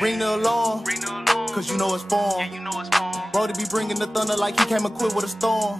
Ring the alarm, cause you know it's form. Brody be bringing the thunder like he came equipped with a storm.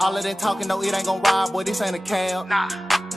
All of that talking, though, it ain't gon' ride, boy, this ain't a cab.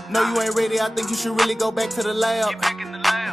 No, you ain't ready, I think you should really go back to the lab.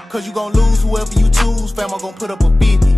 Cause you gon' lose whoever you choose, fam, I'm gon' put up a 50.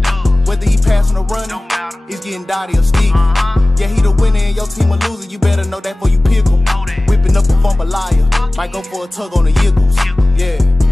Whether he passing or running, it's getting dotty or sticky. Yeah, he the winner and your team a loser, you better know that before you pick him. Whipping up a fumble might go for a tug on the yiggles. Yeah.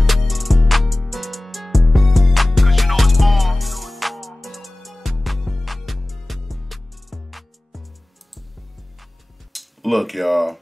Look, y'all.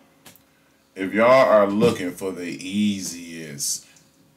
If y'all are looking for the easiest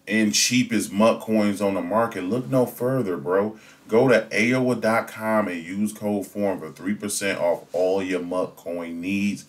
and cheapest MUT coins on the market, look no further, bro. Go to AOA.com and use code FORM for 3% off all your MUT coin needs.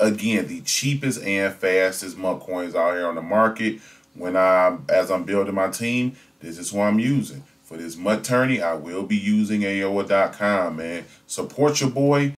Again, the cheapest and fastest MUT coins out here on the market. When I, as I'm building my team, this is what I'm using. For this MUT tourney, I will be using AOA.com, man. Support your boy.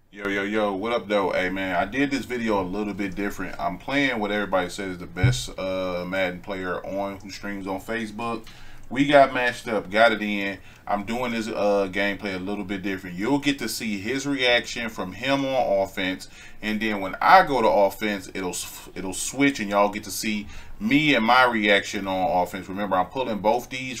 Yo, yo, yo, what up, though? Hey, man, I did this video a little bit different. I'm playing what everybody says is the best uh, Madden player on who streams on Facebook. We got matched up, got it in. I'm doing this uh, gameplay a little bit different. You'll get to see his reaction from him on offense, and then when I go to offense, it'll it'll switch, and y'all get to see me and my reaction on offense. Remember, I'm pulling both these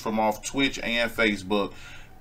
from off Twitch and Facebook.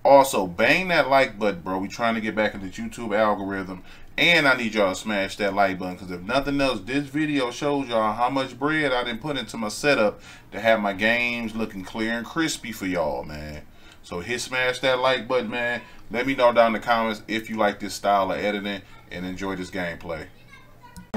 Also, bang that like button, bro. We trying to get back in the YouTube algorithm. And I need y'all to smash that like button because if nothing else, this video shows y'all how much bread I didn't put into my setup to have my games looking clear and crispy for y'all, man. So hit smash that like button, man. Let me know down in the comments if you like this style of editing and enjoy this gameplay.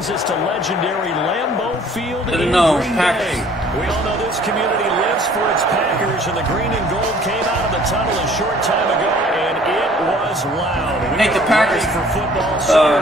It's to legendary Lambeau Field in know, Green Bay. We all know this community lives for its Packers, and the green and gold came out of the tunnel a short time ago, and it was loud. We Nate, the Packers for football uh,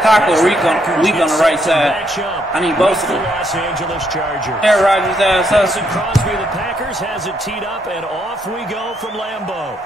tackle weak on, weak on the right side. I need both of them. Los Angeles Chargers. Aaron Rodgers ass us. Crosby, the Packers, has it teed up, and off we go from Lambeau.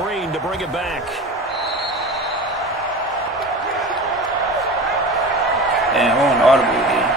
Green to bring it back. And we're on audible again.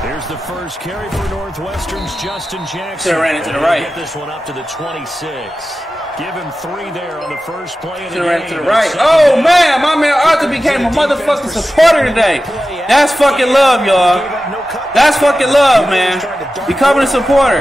Here's the first carry for Northwestern's Justin Jackson. Should ran it to the right. Get this one up to the 26. Give him three there on the first play of the game. to the right. Oh, man. My man Arthur became a motherfucking supporter today. That's fucking love, y'all. That's fucking love, man. Becoming a supporter.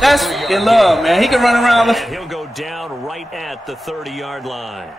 That's fucking love, man. He can run around. He'll go down right at the 30-yard line.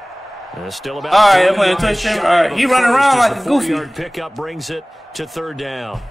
Still about All right, I'm playing touchdown. All right, he running around like a goofy. Yard pickup brings it to third down.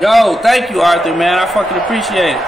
Yo, thank you, Arthur, man. I fucking appreciate it.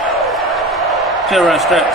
Chill run stretch.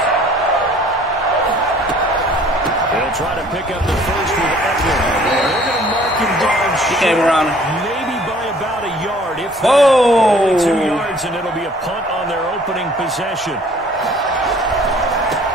They'll try to pick up the first with Ekeler. They're going to mark him down. He came around. Maybe by about a yard. If Whoa. two yards, and it'll be a punt on their opening possession.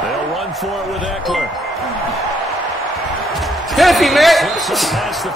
They'll run for it with Ekeler. Tiffy, man.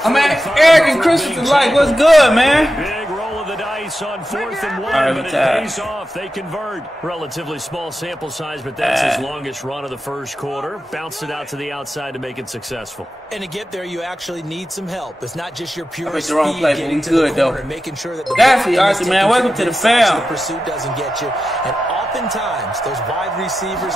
I'm at Eric and Christensen like, what's good, man? Big roll of the dice on fourth and one, right, but it pays off. They convert. Relatively small sample size, but that's uh, his longest run of the first quarter. Bounced it out to the outside to make it successful. And to get there, you actually need some help. It's not just your pure speed the wrong play, getting to good, the corner, though. making sure that the that's the Archie, man. Welcome to the fam. The pursuit doesn't get you. And oftentimes, those wide receivers,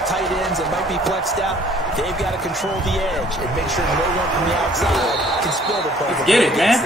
tight ends that might be flexed out, they've got to control the edge and make sure no one from the outside can spill the ball. Get it, man.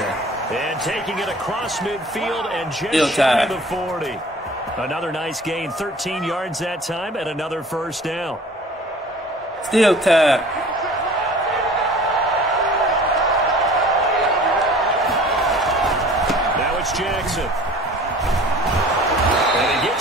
And taking it across midfield and just shy of the 40. Another nice gain, 13 yards that time, and another first down. Still tied. Now it's Jackson.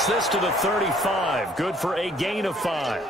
And this to the 35. Good for a gain of five.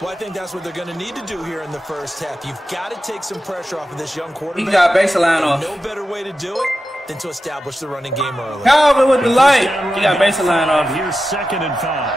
Well, I think that's what they're going to need to do here in the first half. You've got to take some pressure off of this young quarterback. He got baseline off. No better way to do it than to establish the running game early. Calvin with the light. He got baseline off. Here's second and five.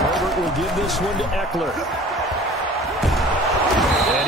Herbert will give this one to Ekeler.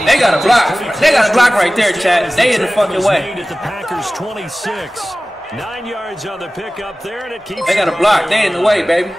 They got a block. They got a block right there, Chad. They in the fucking way. At the Packers 26. Nine yards on the pickup there, and it keeps. They got a block. They in the way, baby.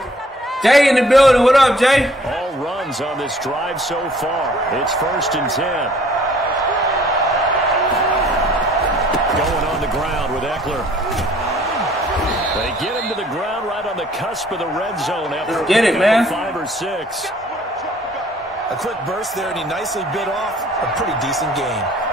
Jay in the building. What up, Jay? All runs on this drive so far. It's first and ten. Going on the ground with Ekeler. They get him to the ground right on the cusp of the red zone after get it, man. five or six. A quick burst there, and he nicely bit off a pretty decent gain.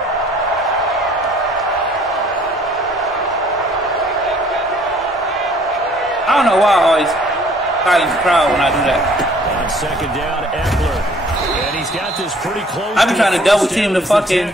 I don't know why I always silence the crowd when I do that. On second down, Ekeler. And he's got this pretty close. I've been trying to double team the fucking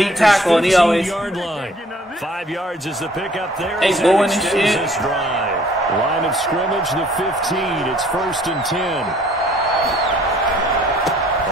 deep tackle, and he always yard line. Five yards is the pickup there. Hey, going and shit. This drive. Line of scrimmage, the 15. It's first and 10.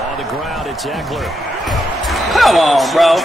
On the ground, it's Ekeler. Come on, bro.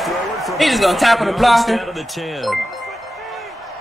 He's just gonna tackle the blocker.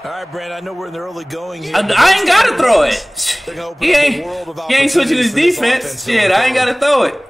All right, Brand, I know we're in the early going here. I, I ain't gotta throw it. He ain't, he ain't switching his defense. Shit, I ain't gotta throw it.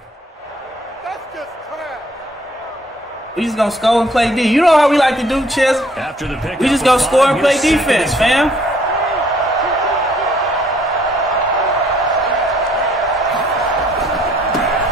We just gonna score and play D. You know how we like to do, Chiz. After the pick, We just gonna score and play defense, fam.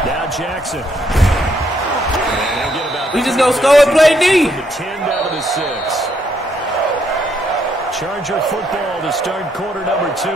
Now Jackson. We just gonna score and play D. The 10 down to the 6. Charger football to start quarter number two.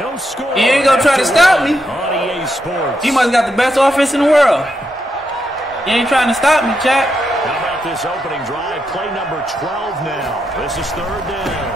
No score. He ain't gonna try to stop me. On EA Sports. He must got the best offense in the world. He ain't trying to stop me, Jack. How about this opening drive? Play number 12 now. This is third down.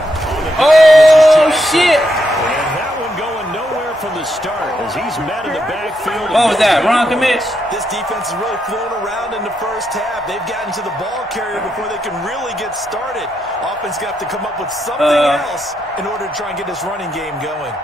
Oh, shit. And that one going nowhere from the start as he's met in the backfield. What was that? Wrong commit? This defense is really thrown around in the first half. They've gotten to the ball carrier before they can really get started. Offense got to come up with something Uh. else in order to try and get this running game going.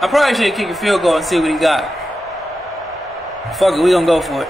I probably should kick a field goal and see what he got. Fuck it, we gonna go for it.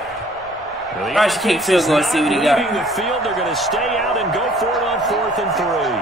The Probably should kick a field goal and see what he got. Leaving the field, they're going to stay out and go for it on fourth and three.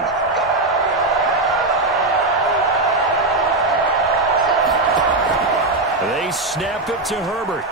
They snap it to Herbert.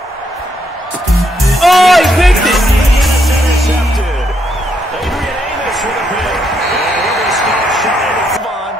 Oh, he picked it. It's intercepted. Adrian Amos with a pick. And we're going to stop shy of the Come on.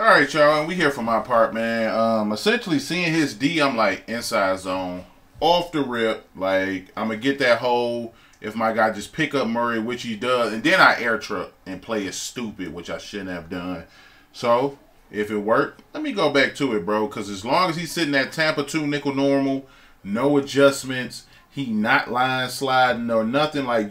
All right, y'all, and we here for my part, man. Um, essentially seeing his D, I'm like inside zone, off the rip. Like I'm gonna get that hole if my guy just pick up Murray, which he does, and then I air truck and play it stupid, which I shouldn't have done. So if it worked, let me go back to it, bro. Because as long as he's sitting at Tampa two nickel normal, no adjustments, he not line sliding or nothing like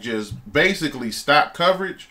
just basically stop coverage.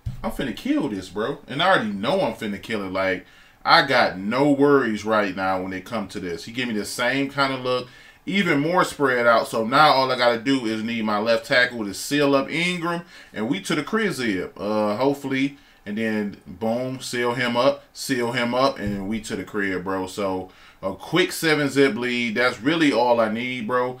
I'm finna kill this, bro. And I already know I'm finna kill it. Like, I got no worries right now when it come to this. He gave me the same kind of look, even more spread out. So now all I gotta do is need my left tackle to seal up Ingram, and we to the crib. Uh, hopefully, and then boom, seal him up, seal him up, and we to the crib, bro. So a quick seven zip lead. That's really all I need, bro.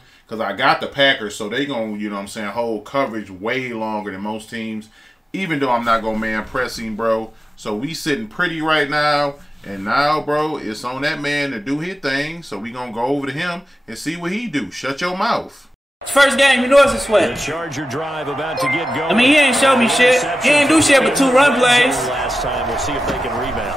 Cause I got the Packers, so they gonna, you know what I'm saying, hold coverage way longer than most teams. Even though I'm not gonna man pressing, bro. So we sitting pretty right now. And now, bro, it's on that man to do his thing. So we gonna go over to him and see what he do. Shut your mouth. First game, you know it's a The. Charger drive about to get going. I mean, he ain't show me shit. He ain't do shit but two run plays. Last time, we'll see if they can rebound.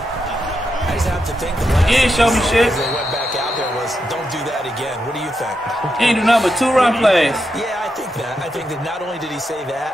I just have to think the last He ain't show me shit. as they went back out there was, don't do that again. What do you think? He ain't do nothing but two run plays. Yeah, I think that. I think that not only did he say that,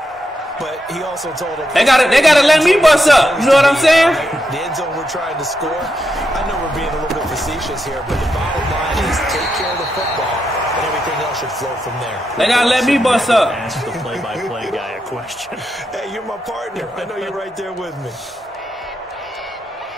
but he also told him They gotta- they gotta let me bust up. You know what I'm saying? The end zone we're trying to score. I know we're being a little bit facetious here, but the bottom line is take care of the football, and everything else should flow from there. They gotta let me bust up. Ask the play-by-play guy a question. Hey, you're my partner. I know you're right there with me.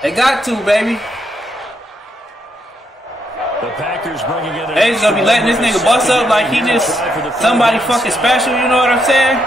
They got to, baby. The Packers bringing in. an They just gonna be letting this nigga bust up like he just somebody fucking special. You know what I'm saying?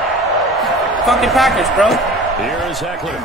Fucking Packers, bro. Here is Ekeler.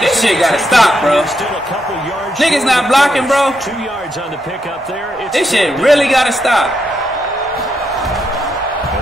This shit gotta stop, bro. Still a couple yards Niggas not blocking, bro. Two yards on the pickup there. This shit really gotta stop.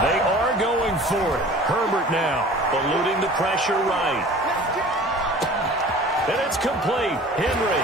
They are going for it. Herbert now, eluding the pressure right. And it's complete. Henry.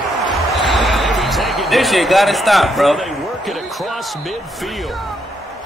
And they take it This shit gotta stop, bro. They work it across midfield.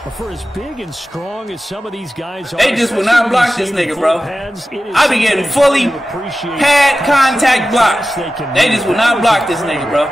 But For as big and strong as some of these guys are, They just will not block this nigga, bro. full pads, I be getting fully pad contact blocks. They can They just will not block this nigga, bro.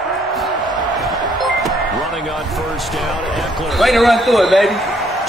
Running on first down. Ekeler. Way to run through it, baby.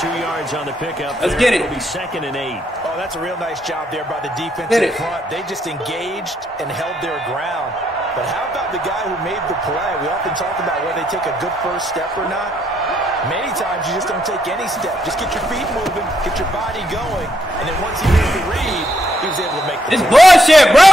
Two yards on the pickup. Let's get it. It'll be second and eight. Oh, that's a real nice job there by the defense Hit in it. front. They just engaged and held their ground. But how about the guy who made the play? We often talk about whether they take a good first step or not. Many times you just don't take any step. Just get your feet moving, get your body going, and then once he made the read, he was able to make the It's play. bullshit, bro.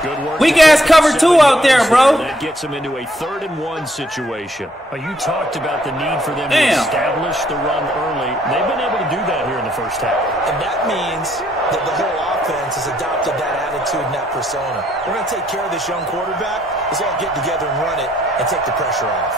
Good work. Weak to ass cover two out there, bro. That gets them into a third and one situation. Well, you talked about the need for them Damn. to establish the run early. They've been able to do that here in the first half. And that means that the whole offense has adopted that attitude and that persona. We're going to take care of this young quarterback. Let's all get together and run it and take the pressure off.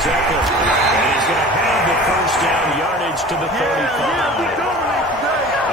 Down, here's Ekeler. And he's going to have the first down yardage to the 35.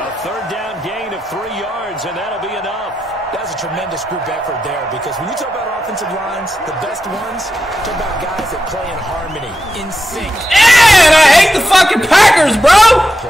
A third down gain of three yards, and that'll be enough. That's a tremendous group effort there because when you talk about offensive lines, the best ones, talk about guys that play in harmony, in sync. Man, I hate the fucking Packers, bro.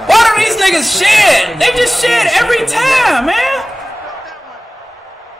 Why do these niggas shit? They just shit every time, man.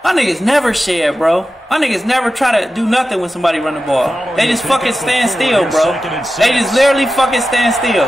My niggas never shed, bro. My niggas never try to do nothing when somebody run the ball. They just fucking stand still, bro. They just literally fucking stand still.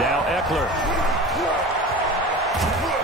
Now Ekeler.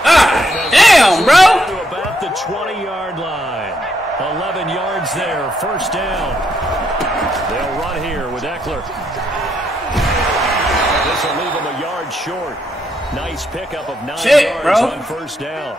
Ah, damn, bro. To about the 20-yard line. 11 yards there, first down. They'll run here with Ekeler. This will leave them a yard short. Nice pickup of nine Shit, yards bro. on first down.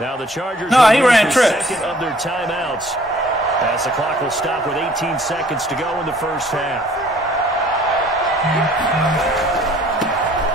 Now the Chargers No, he ran trips. second of their timeouts as the clock will stop with 18 seconds to go in the first half.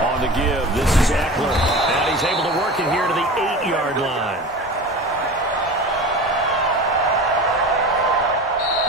On the give, this is Ekeler. And he's able to work it here to the eight-yard line.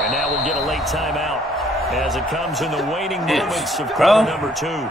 And now we'll get a late timeout as it comes in the waning moments of quarter number two.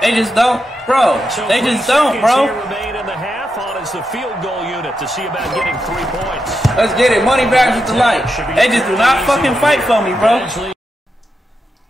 They just don't, bro. So They just don't, bro. the half on as the field goal unit to see about getting three points. Let's get it. Money back with the light. They just do not fucking fight for me, bro.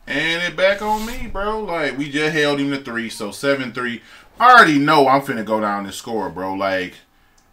And it back on me, bro. Like we just held him to three, so seven three. I already know I'm finna go down and score, bro. Like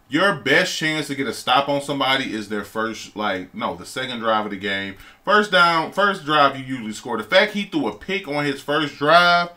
your best chance to get a stop on somebody is their first, like no, the second drive of the game. First down, first drive you usually score. The fact he threw a pick on his first drive,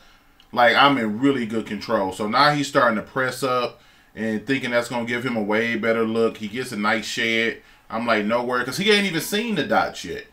like I'm in really good control. So now he's starting to press up and thinking that's gonna give him a way better look. He gets a nice shed. I'm like nowhere because he ain't even seen the dots yet.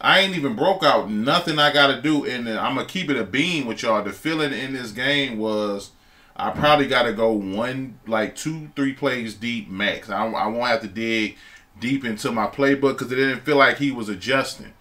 I ain't even broke out nothing I gotta do, and I'm gonna keep it a beam with y'all. The feeling in this game was I probably gotta go one, like two, three plays deep max. I, I won't have to dig deep into my playbook because it didn't feel like he was adjusting.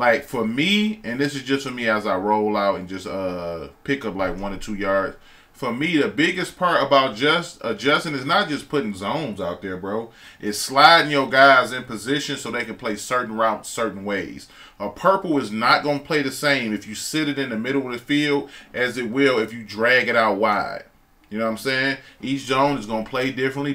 Like for me, and this is just for me as I roll out and just uh pick up like one or two yards. For me, the biggest part about just adjusting is not just putting zones out there, bro. It's sliding your guys in position so they can play certain routes certain ways. A purple is not going to play the same if you sit it in the middle of the field as it will if you drag it out wide. You know what I'm saying? Each zone is going to play differently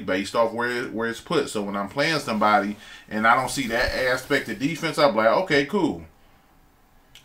based off where where it's put. So when I'm playing somebody and I don't see that aspect of defense, I'm like, okay, cool.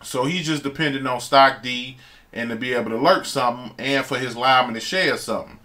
So he's just depending on stock D and to be able to lurk something and for his lineman to share something.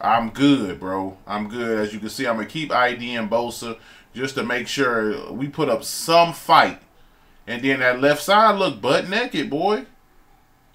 I'm good, bro. I'm good. As you can see, I'm going to keep IDing Bosa just to make sure we put up some fight. And then that left side look butt naked, boy.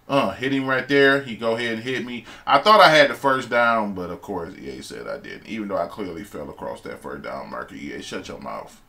Uh, hit him right there. He go ahead and hit me. I thought I had the first down, but of course EA said I didn't. Even though I clearly fell across that first down marker. EA, shut your mouth.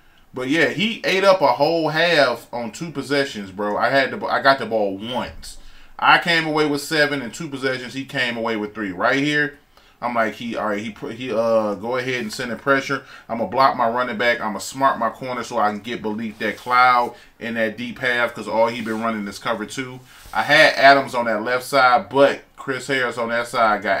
But yeah, he ate up a whole half on two possessions, bro. I had the I got the ball once. I came away with seven and two possessions. He came away with three. Right here, I'm like he all right. He put- he uh go ahead and send the pressure. I'm gonna block my running back. I'm gonna smart my corner so I can get beneath that cloud in that deep half because all he been running is cover two. I had Adams on that left side, but Chris Harris on that side got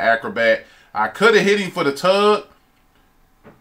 acrobat. I could have hit him for the tug,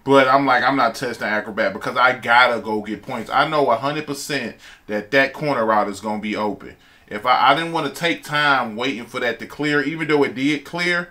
but I'm like, I'm not testing acrobat because I gotta go get points. I know 100% that that corner route is gonna be open. If I, I didn't want to take time waiting for that to clear, even though it did clear,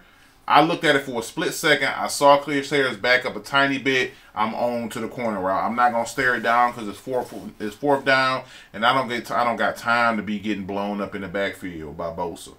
I looked at it for a split second. I saw Clear Sayers back up a tiny bit. I'm on to the corner route. I'm not gonna stare it down because it's fourth, it's fourth down, and I don't get, I don't got time to be getting blown up in the backfield by Bosa.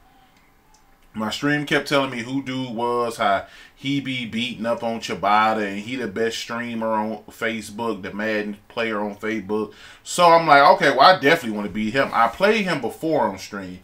My stream kept telling me who dude was, how he be beating up on Chibatta, and he the best streamer on Facebook, the Madden player on Facebook. So I'm like, okay, well, I definitely want to beat him. I played him before on stream.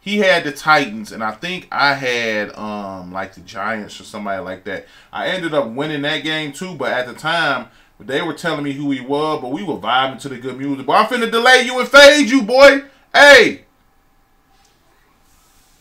He had the Titans, and I think I had um like the Giants or somebody like that. I ended up winning that game too, but at the time they were telling me who he was, but we were vibing to the good music. But I'm finna delay you and fade you, boy. Hey,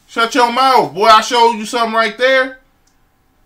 Shut your mouth, boy. I showed you something right there.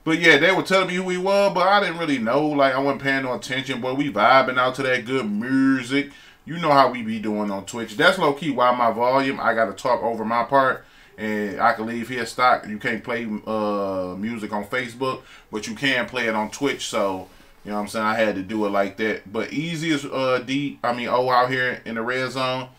But yeah, they were telling me who he was, but I didn't really know. Like, I wasn't paying no attention. Boy, we vibing out to that good music. You know how we be doing on Twitch. That's low key why my volume, I got to talk over my part. And I can leave here stock. You can't play uh, music on Facebook, but you can play it on Twitch. So, you know what I'm saying? I had to do it like that. But easiest as uh, D, I mean, O out here in the red zone.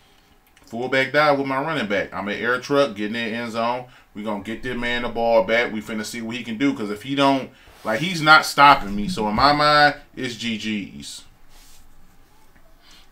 Fullback dive with my running back. I'm an air truck getting in end zone. we going to get this man the ball back. We finna see what he can do. Because if he don't, like, he's not stopping me. So in my mind, it's GG's.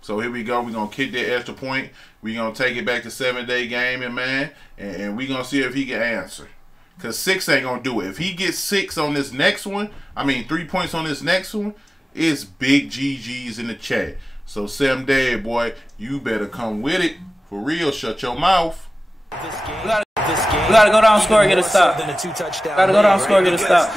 So here we go. We're going to kick that extra point. We're going to take it back to seven-day gaming, man. And, and we're going to see if he can answer. Because six ain't going to do it. If he gets six on this next one, I mean three points on this next one, it's big GG's in the chat. So seven day, boy, you better come with it. For real, shut your mouth. We gotta, we gotta go down score and get a stop. Than a two touchdown gotta go down right? score and get a stop.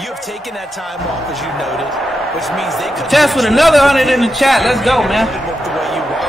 You have taken that time off, as you noted, which means they could. Chance with another hundred in the chat. Let's go, man.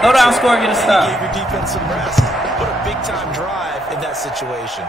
Go down score and get a stop. Gave your defense some rest. Put a big time drive in that situation.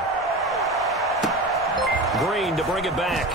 Green to bring it back.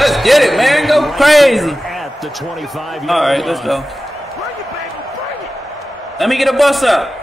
Let's get it, man. Go crazy. At the 25 All right, let's go. Let me get a bus up.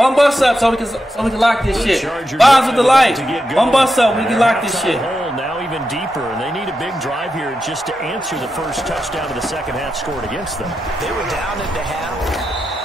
One bus up so we can so we can lock this shit. Bonds with the light. One bus up, we can lock this shit. Now even deeper, and they need a big drive here just to answer the first touchdown of the second half scored against them. They were down at the half.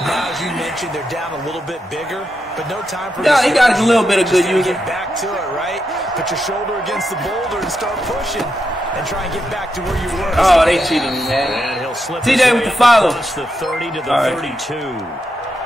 Now, as you mentioned, they're down a little bit bigger, but no time for. Yeah, he got a little bit of good using. Get back to it, right? Put your shoulder against the boulder and start pushing, and try and get back to where you were. Oh, they cheated me, man. And he'll slip TJ with the follow. The 30 to the All 32.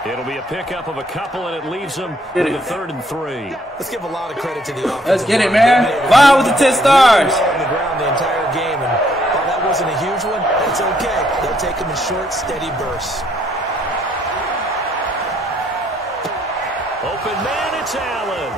It'll be a pickup of a couple, and it leaves them with a third and three. Let's give a lot of credit to the offense. Let's get it, man. Wow with the 10 stars. On the ground the entire game, and while that wasn't a huge one, it's okay. They'll take them in short, steady bursts. Open man, it's Allen.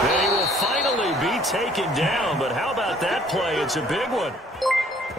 And he will finally be taken down, but how about that play? It's a big one.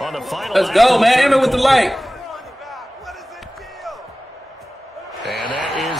On the final Let's go, man. Aim it with the light.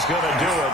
Going to do it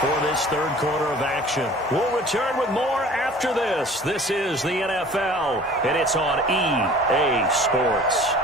for this third quarter of action. We'll return with more after this. This is the NFL, and it's on EA Sports.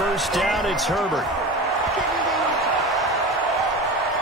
First down, it's Herbert.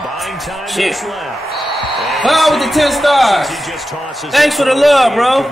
Buying time Shit. is left. Wow with the 10 stars. Thanks for the love, bro.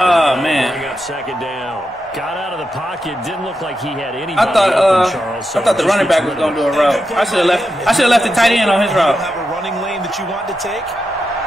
Oh, man. Got second down. Got out of the pocket. Didn't look like he had any. I thought. Uh, Charles, so I thought the running back was gonna do a route. I should have left. I should have left the tight end on his route. Have a running lane that you want to take.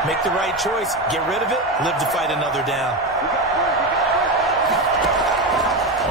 Make the right choice. Get rid of it. Live to fight another down.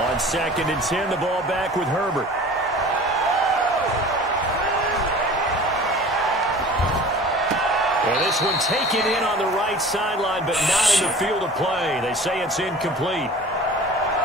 On second and 10, the ball back with Herbert. This one taken in on the right sideline, but not in the field of play. They say it's incomplete.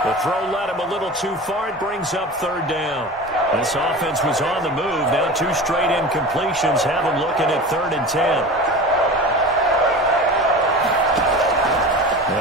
The throw led him a little too far. It brings up third down. This offense was on the move. Now two straight incompletions have them looking at third and ten.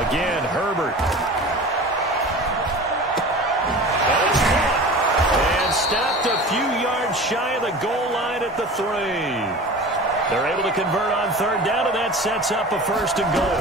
Again, Herbert And stopped a few yards shy of the goal line at the three. They're able to convert on third down, and that sets up a first and goal.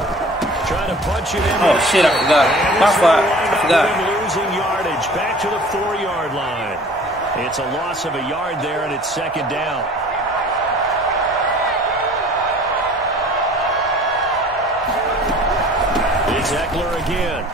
Trying to punch it in. Oh, shit, I forgot. My fault. I forgot. Losing yardage back to the four-yard line. It's a loss of a yard there, and it's second down. It's Ekeler again.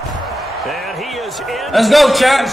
And he is in Let's go, chat.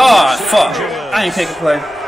Oh, fuck. I ain't taking play.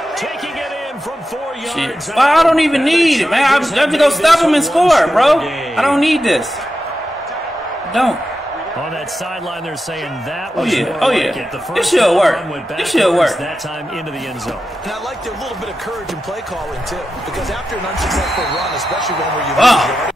Shit. Well, I don't even need it, man. I just have to go stop him and score, bro. I don't need this. I don't. On that sideline, they're saying that oh, was oh yeah, oh yeah. Like the first this should work. This should work. That time into the end zone. And I like a little bit of courage in play calling too, because after an unsuccessful run, especially one where you oh.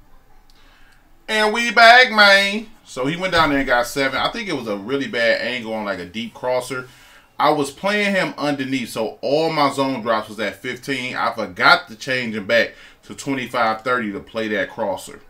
and we back, man. So he went down there and got seven. I think it was a really bad angle on like a deep crosser. I was playing him underneath, so all my zone drops was at 15. I forgot to change him back to 25, 30 to play that crosser.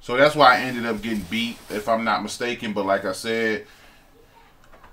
So that's why I ended up getting beat, if I'm not mistaken. But like I said,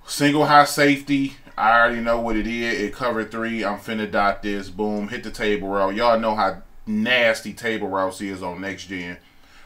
single high safety. I already know what it is. It covered three. I'm finna dot this. Boom. Hit the table route. Y'all know how nasty table routes is on next gen.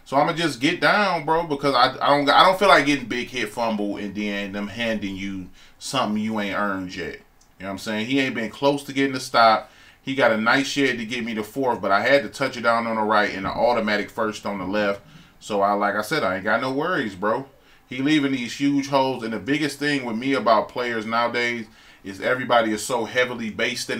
So I'm gonna just get down, bro, because I, I don't I don't feel like getting big hit fumble and then them handing you something you ain't earned yet. You know what I'm saying? He ain't been close to getting the stop. He got a nice shed to get me the fourth, but I had to touch it down on the right and an automatic first on the left. So I, like I said, I ain't got no worries, bro. He leaving these huge holes, and the biggest thing with me about players nowadays is everybody is so heavily based in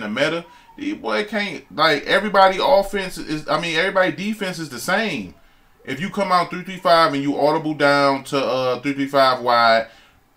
the meta. The boy can't like everybody offense is. I mean, everybody defense is the same. If you come out three three five and you audible down to uh three three five wide,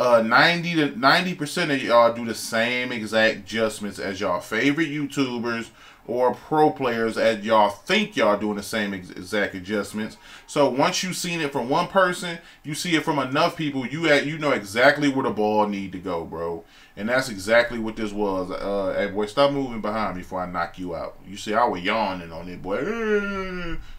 uh 90 to 90 percent of y'all do the same exact adjustments as y'all favorite YouTubers or pro players as y'all think y'all doing the same exact adjustments. So once you've seen it from one person, you see it from enough people, you at you know exactly where the ball need to go, bro. And that's exactly what this was. Uh, hey boy, stop moving behind me before I knock you out. You see, I was yawning on it, boy. You know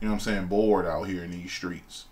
what I'm saying? Bored out here in these streets.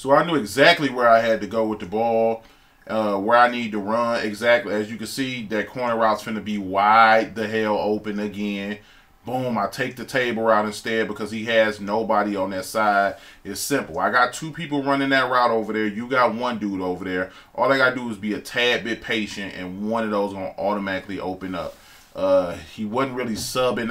So I knew exactly where I had to go with the ball uh, where I need to run exactly. As you can see, that corner route's going to be wide the hell open again. Boom, I take the table route instead because he has nobody on that side. It's simple. I got two people running that route over there. You got one dude over there. All I got to do is be a tad bit patient, and one of those going to automatically open up. Uh, he wasn't really subbing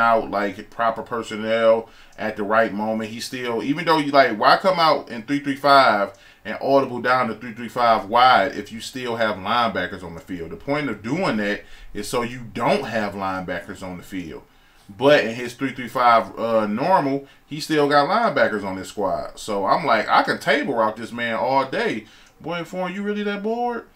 out like proper personnel at the right moment. He still, even though you like, why come out in 335 and audible down to 335 wide if you still have linebackers on the field. The point of doing that is so you don't have linebackers on the field. But in his 335 uh, normal, he still got linebackers on his squad. So I'm like, I can table route this man all day. Boy, for you really that bored?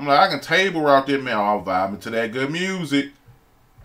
I'm like, I can table route this man. all vibing to that good music.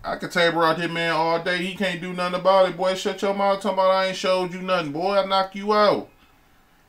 I can table route this man all day. He can't do nothing about it. Boy, shut your mouth talking about I ain't showed you nothing. Boy, I knock you out.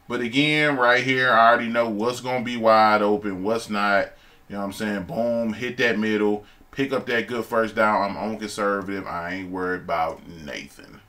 But again, right here, I already know what's going to be wide open, what's not. You know what I'm saying? Boom, hit that middle, pick up that good first down. I'm on conservative. I ain't worried about Nathan.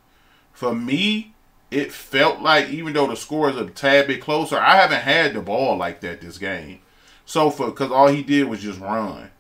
For me, it felt like even though the score is a tad bit closer, I haven't had the ball like that this game. So for because all he did was just run.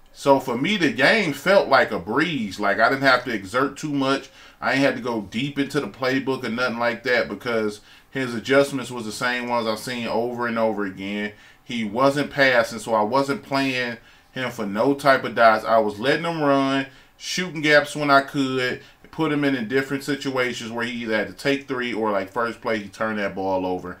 So for me, the game felt like a breeze. Like I didn't have to exert too much. I ain't had to go deep into the playbook or nothing like that because his adjustments was the same ones I've seen over and over again. He wasn't passing, so I wasn't playing him for no type of dots. I was letting him run, shooting gaps when I could, put him in, in different situations where he either had to take three or like first play he turned that ball over.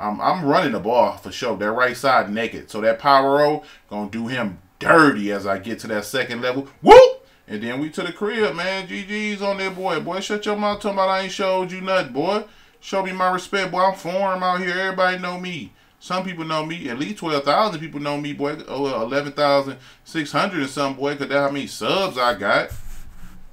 I'm, I'm running the ball for sure. That right side naked. So that power roll gonna do him dirty as I get to that second level. Whoop! And then we to the crib, man. GG's on there, boy. Boy, shut your mouth talking about I ain't showed you nothing, boy. Show me my respect, boy. I'm foreign out here. Everybody know me. Some people know me. At least 12,000 people know me, boy. Oh, 11,600 or something, boy. Because that's how many subs I got.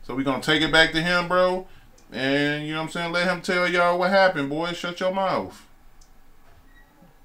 So we going to take it back to him, bro. And, you know what I'm saying? Let him tell y'all what happened, boy. Shut your mouth.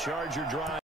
Charger drive.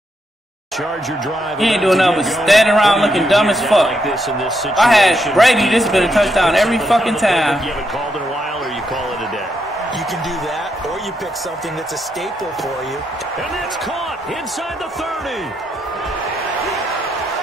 Charger drive. He ain't doing nothing but standing around looking dumb as fuck. Like this in this I had Brady. This has been a touchdown every fucking time. You haven't called in a while, or you call it a day. You can do that or you pick something that's a staple for you. And that's caught inside the 30.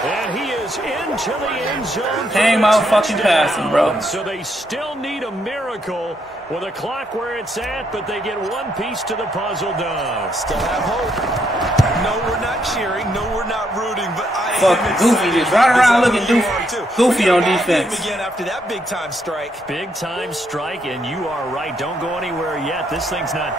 And he is into the end zone. Hang fucking passing, bro. So they still need a miracle with a clock where it's at, but they get one piece to the puzzle done. Still have hope. No, we're not cheering. No, we're not rooting. But I Fucking Goofy just right around looking goofy, goofy on defense. Again after that big time strike. Big time strike, and you are right. Don't go anywhere yet. This thing's not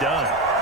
done.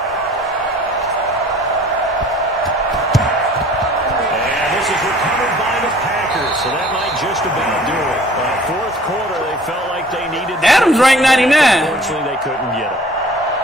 So that might just about do it. Uh, fourth quarter, they felt like they needed. Adams ranked 99. Unfortunately, they couldn't get it.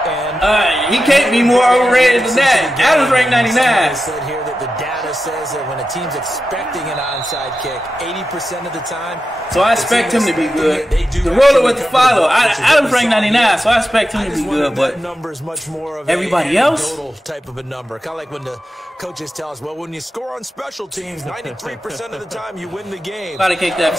And uh, he can't be more overrated than that. Adams ranked 99. said here that the data says that when a team's expecting an onside kick, 80% of the time. So I expect him to be good. The roller with the follow. I, Adams ranked 99, so I expect him to be good. But number is much more of everybody else type of a number. Kind of like when the coaches tell us, well, when you score on special teams, 93% of the time you win the game. Gotta kick that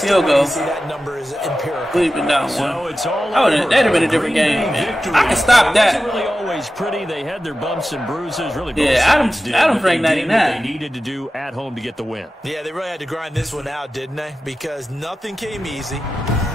field goal. See that number is empirical. We've been down one. So oh, that'd have been a different game. Man. I can stop that. Wasn't really always pretty. They had their bumps and bruises. Really, yeah. Adams, did, Adams ranked 99. They needed to do at home to get the win. Yeah, they really had to grind this one out, didn't they? Because nothing came easy.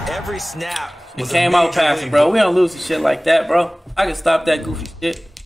Every snap. It came out fast, bro. We don't lose to shit like that, bro. I can stop that goofy shit.